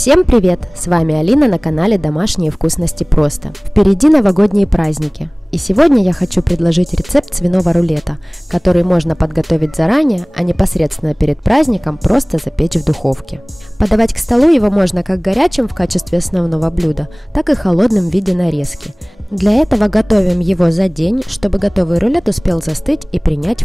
Всем привет! С вами Алина на канале Домашние вкусности просто. Впереди новогодние праздники. И сегодня я хочу предложить рецепт свиного рулета, который можно подготовить заранее, а непосредственно перед праздником просто запечь в духовке. Подавать к столу его можно как горячим в качестве основного блюда, так и холодным в виде нарезки. Для этого готовим его за день, чтобы готовый рулет успел застыть и принять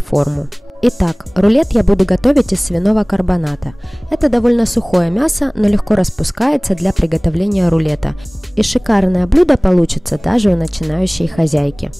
форму. Итак, рулет я буду готовить из свиного карбоната. Это довольно сухое мясо, но легко распускается для приготовления рулета. И шикарное блюдо получится даже у начинающей хозяйки.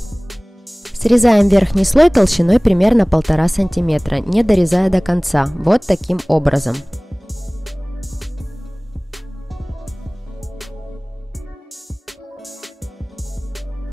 Срезаем верхний слой толщиной примерно 1,5 см, не дорезая до конца, вот таким образом.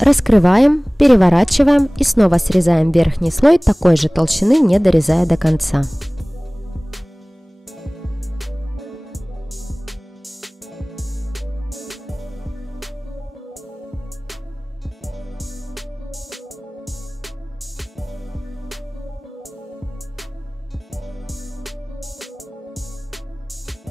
Раскрываем, переворачиваем и снова срезаем верхний слой такой же толщины, не дорезая до конца.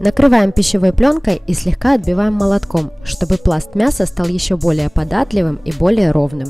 Накрываем пищевой пленкой и слегка отбиваем молотком, чтобы пласт мяса стал еще более податливым и более ровным.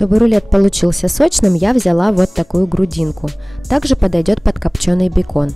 Чтобы рулет получился сочным, я взяла вот такую грудинку. Также подойдет под копченый бекон.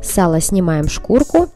Сало снимаем шкурку.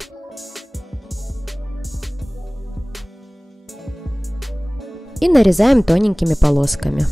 И нарезаем тоненькими полосками.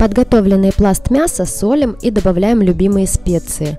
Подготовленный пласт мяса солим и добавляем любимые специи.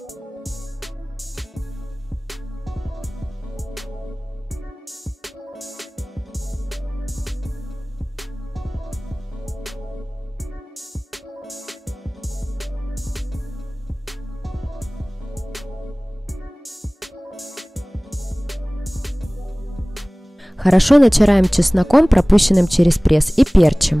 Хорошо натираем чесноком, пропущенным через пресс, и перчим.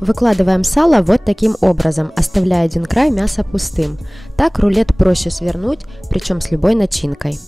Выкладываем сало вот таким образом, оставляя один край мяса пустым. Так рулет проще свернуть, причем с любой начинкой.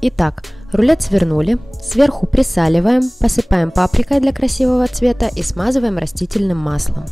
Итак, рулет свернули, сверху присаливаем, посыпаем паприкой для красивого цвета и смазываем растительным маслом.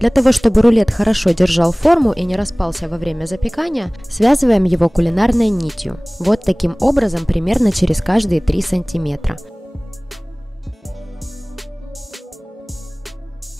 Для того, чтобы рулет хорошо держал форму и не распался во время запекания, связываем его кулинарной нитью. Вот таким образом примерно через каждые 3 сантиметра.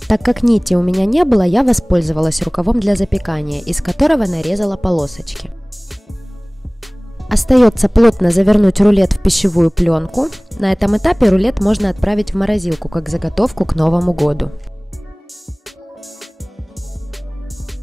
Так как нити у меня не было, я воспользовалась рукавом для запекания, из которого нарезала полосочки. Остается плотно завернуть рулет в пищевую пленку. На этом этапе рулет можно отправить в морозилку, как заготовку к Новому году.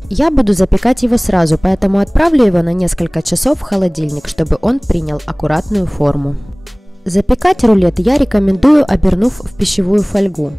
Я буду запекать его сразу, поэтому отправлю его на несколько часов в холодильник, чтобы он принял аккуратную форму. Запекать рулет я рекомендую, обернув в пищевую фольгу.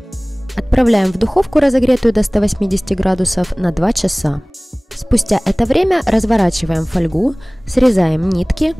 Отправляем в духовку, разогретую до 180 градусов, на 2 часа. Спустя это время разворачиваем фольгу, срезаем нитки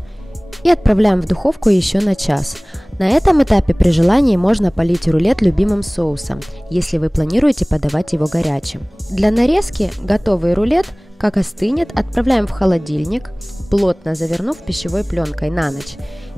и отправляем в духовку еще на час. На этом этапе при желании можно полить рулет любимым соусом, если вы планируете подавать его горячим. Для нарезки готовый рулет, как остынет, отправляем в холодильник, плотно завернув пищевой пленкой на ночь.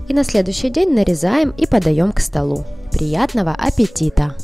И на следующий день нарезаем и подаем к столу. Приятного аппетита!